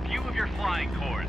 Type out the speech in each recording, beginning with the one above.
review of your flying course.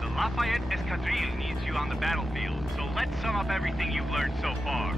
The Lafayette Escadrille needs you on the battlefield, so let's sum up everything you've learned so far.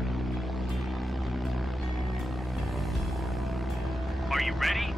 Are you ready?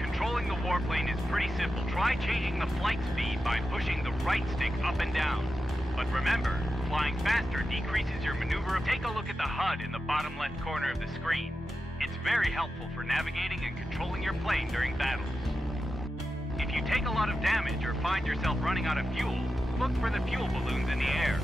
Controlling the warplane is pretty simple. Try changing the flight speed by pushing the right stick up and down. But remember, flying faster decreases your maneuver. Take a look at the HUD in the bottom left corner of the screen. It's very helpful for navigating and controlling your plane during battles. If you take a lot of damage or find yourself running out of fuel, look for the fuel balloons in the air.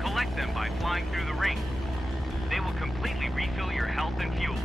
Collect them by flying through the ring. They will completely refill your health and fuel.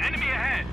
Enemy ahead!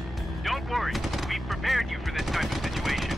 Don't worry, we've prepared you for this type of situation.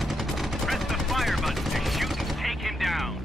Press the fire button to shoot and take him down.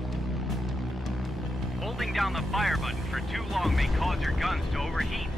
Holding down the fire button for too long may cause your guns to overheat.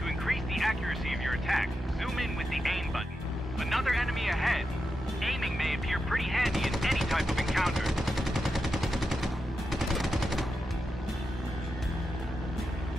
To increase the accuracy of your attack, zoom in with the aim button. Another enemy ahead. Aiming may appear pretty handy in any type of encounter.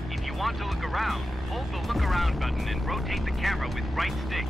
If you want to look around, hold the look around button and rotate the camera with right stick.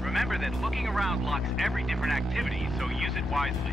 Remember that looking around locks every different activity, so use it wisely.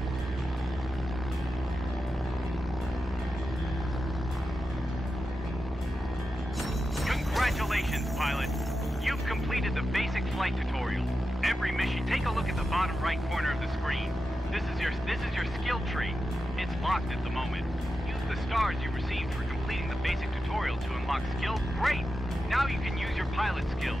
Completed the basic flight tutorial. Every mission, take a look at the bottom right corner of the screen. This is your this is your skill tree. It's locked at the moment. Use the stars you received for completing the basic tutorial to unlock skills. Great! Now you can use your pilot skills.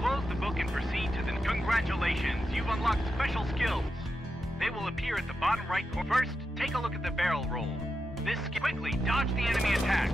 Close the book and proceed to the congratulations. You've unlocked special skills. They will appear at the bottom right corner. First, take a look at the barrel roll. This quickly dodge the enemy attack.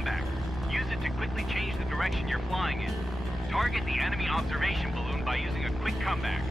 Comeback. Use it to quickly change the direction you're flying in. Target the enemy observation balloon by using a quick comeback.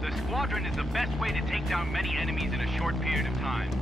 The squadron is the best way to take down many enemies in a short period of time.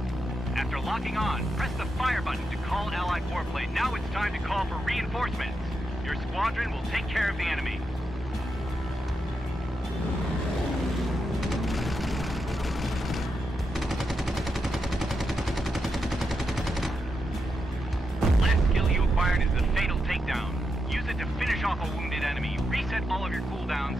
After locking on, press the fire button to call Allied warplane. Now it's time to call for reinforcements. Your squadron will take care of the enemy.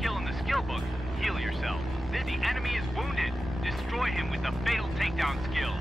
Skill in the skill book, heal yourself. Then the enemy is wounded. Destroy him with the Fatal Takedown skill.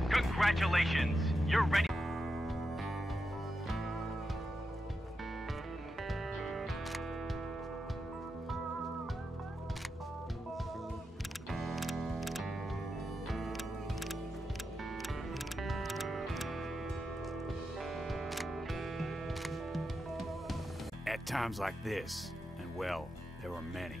Times like this, and well, there were many,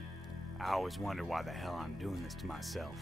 I always wonder why the hell I'm doing this to myself.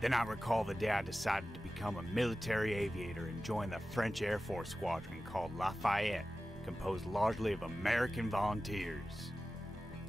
Then I recall the day I decided to become a military aviator and join the French Air Force squadron called Lafayette, composed largely of American volunteers.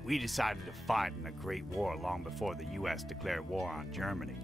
We decided to fight in a great war long before the US declared war on Germany.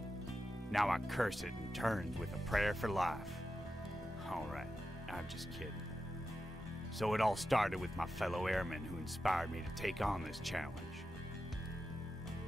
Now I curse it in turns with a prayer for life. Alright, I'm just kidding. So it all started with my fellow airmen who inspired me to take on this challenge.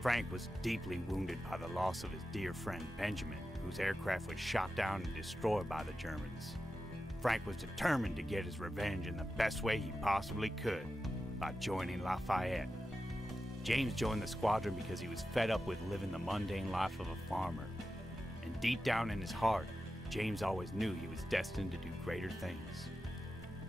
Frank was deeply wounded by the loss of his dear friend Benjamin, whose aircraft was shot down and destroyed by the Germans. Frank was determined to get his revenge in the best way he possibly could by joining Lafayette. James joined the squadron because he was fed up with living the mundane life of a farmer. And deep down in his heart, James always knew he was destined to do greater things.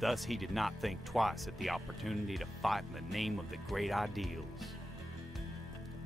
Thus, he did not think twice at the opportunity to fight in the name of the great ideals.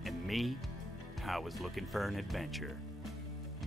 And me, I was looking for an adventure.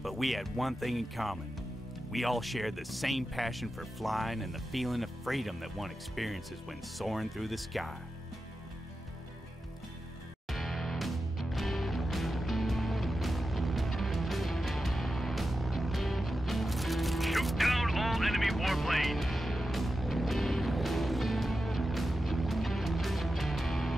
But we had one thing in common. We all shared the same passion for flying and the feeling of freedom that one experiences when soaring through the sky.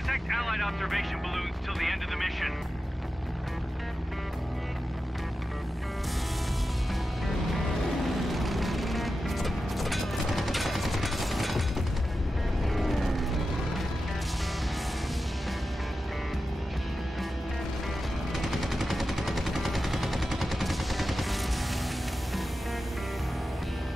Protect Allied observation balloons till the end of the mission.